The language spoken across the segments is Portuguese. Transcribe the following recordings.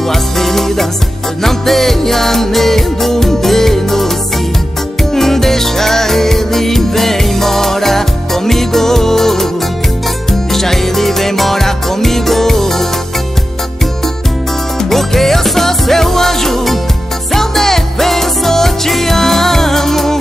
suas feridas Não tenha medo de se Deixa ele vem morar comigo. Deixa ele vem morar comigo. Porque eu sou seu anjo Seu defensor, te amo.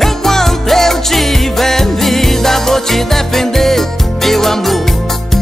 Enquanto eu tiver vida Vou te defender, meu amor.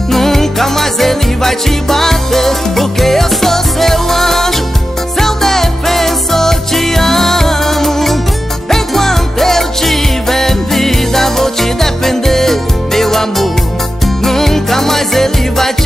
Nunca mais ele vai te bater amor. Nunca mais ele vai te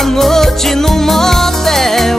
uma noite no motel.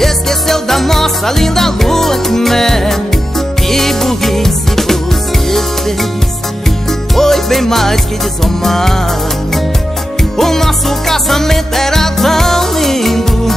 Esqueceu da nossa linda lua de mel. Que burrice você fez. Foi bem mais que desomar. O nosso casamento era tão lindo.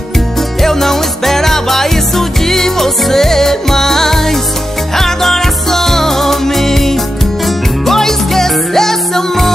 Eu não esperava isso de você Mas agora some. Vou esquecer seu nome.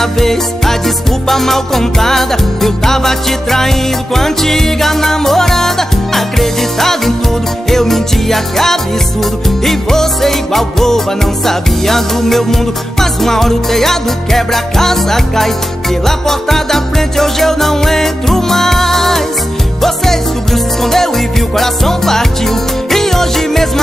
Aquela vez. A desculpa mal contada Eu tava te traindo com a antiga namorada. Acreditava em tudo, eu mentia, que absurdo. E você igual boba, não sabia do meu mundo. Mas uma hora o telhado quebra, a casa cai. Pela porta da frente hoje eu não entro mais. Você descobriu, se escondeu e viu, o coração partiu. E hoje mesmo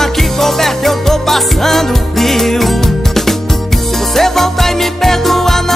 aqui coberto eu tô passando frio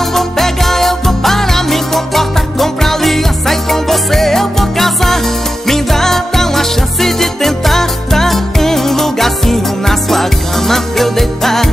não vou pegar, eu vou parar, me comporta, comprar aliança e com você eu vou casar. Me dá, dá uma chance de tentar, dá um lugarzinho na sua cama pra eu deitar.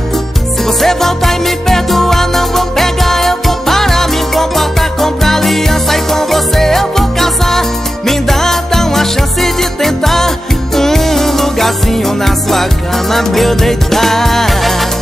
Se você voltar e me perdoar, não vou pegar, eu vou parar, me comportar, comprar aliança e com você eu vou casar. Me dá, dá uma chance de tentar, um lugarzinho na sua cama pra eu deitar.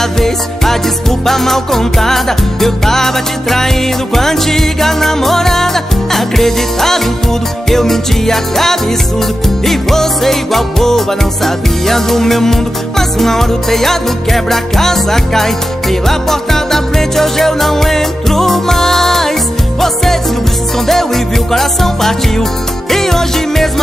Aquela vez. A desculpa mal contada. Eu tava te traindo com a antiga namorada. Acreditava em tudo, eu mentia absurdo. E você igual boba não sabia do meu mundo. Mas uma hora o telhado quebra, a casa cai. Pela porta da frente hoje eu não entro mais. Você descobriu, se escondeu e viu, o coração partiu. E hoje mesmo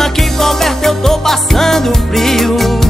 aqui coberto eu tô passando frio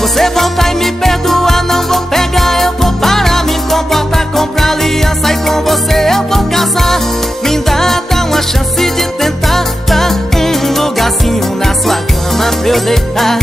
você voltar e me perdoar não vou pegar, eu vou parar, me comportar, comprar aliança e com você eu vou casar. Me dá, dá uma chance de tentar, dá um lugarzinho na sua cama pra eu deitar.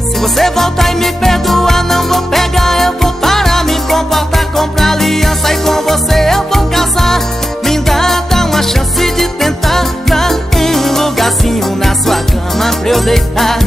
Se você voltar e me perdoar, não vou pegar, eu vou parar, me comportar, comprar aliança e com você eu vou casar. Me dá, dá uma chance de tentar, dá um lugarzinho na sua cama pra eu deitar.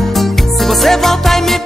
Se você voltar e me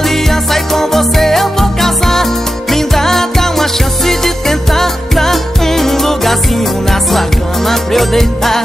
aliança e com você eu vou casar. Me dá, dá uma chance de tentar, um lugarzinho na sua cama pra eu deitar.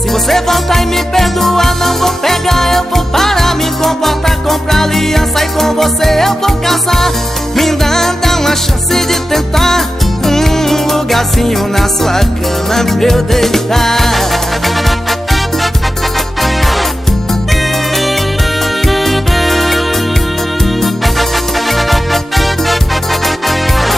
Se você voltar e me perdoar, não vou pegar, eu vou parar, me comportar, comprar aliança e com você eu vou casar. Me dá, dá uma chance de tentar, um lugarzinho na sua cama pra eu deitar.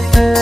Machucou meu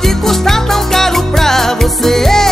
Pode custar tão caro pra você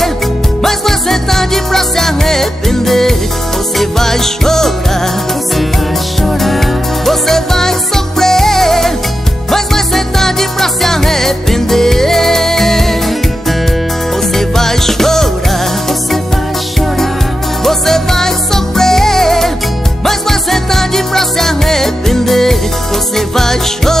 arrepender. Você vai chorar,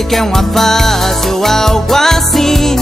sei que é uma fase ou algo assim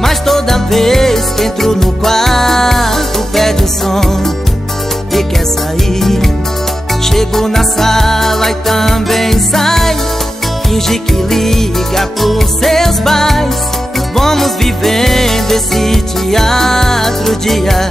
Mas toda vez que entro no quarto pede o som e quer sair. Chego na sala e também sai Finge que liga pros seus pais. Vamos vivendo esse teatro dia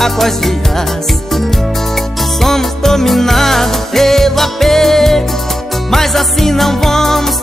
após dias Somos dominados pelo apego Mas assim não vamos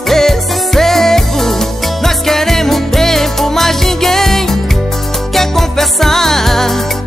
passar.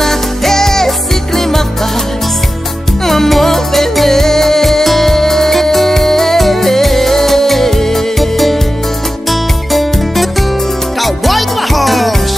semana esse clima paz, um amor beber. Cowboy do Arroz.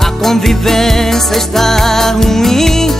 A convivência está ruim.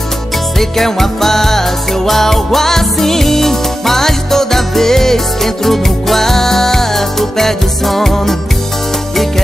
Sei que é uma fase ou algo assim, mas toda vez que entro no quarto perde o sono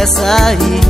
sair.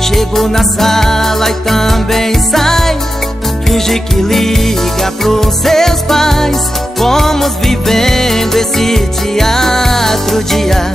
Chego na sala e também sai. Finge que liga pros seus pais. Fomos vivendo esse teatro dia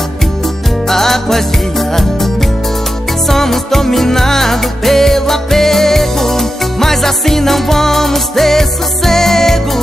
Após dia. Somos dominados pelo apego Mas assim não vamos ter sossego.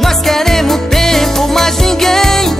Nós queremos tempo, mas ninguém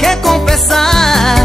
quer confessar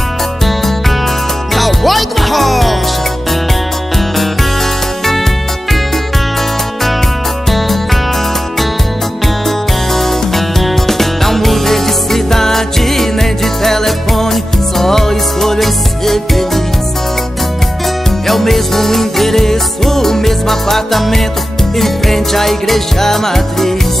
igreja matriz.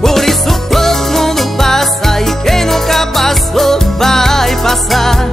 Por isso todo mundo passa e quem nunca passou vai passar.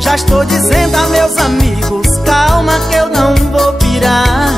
Já estou dizendo a meus amigos, calma que eu não vou pirar.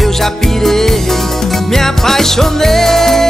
Eu já pirei, me apaixonei.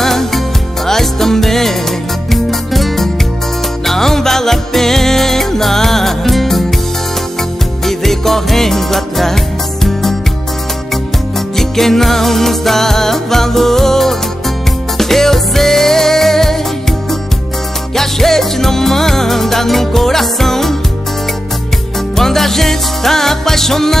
Sonlar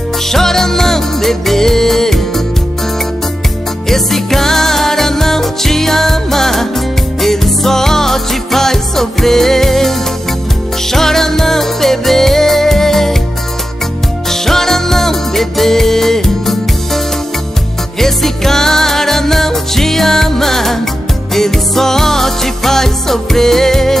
sofrer.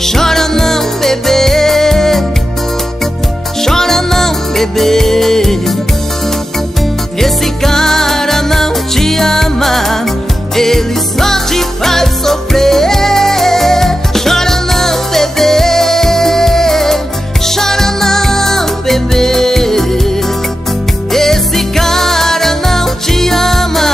Chora não, bebê. Chora não, bebê. Esse cara não te ama, ele só te faz sofrer.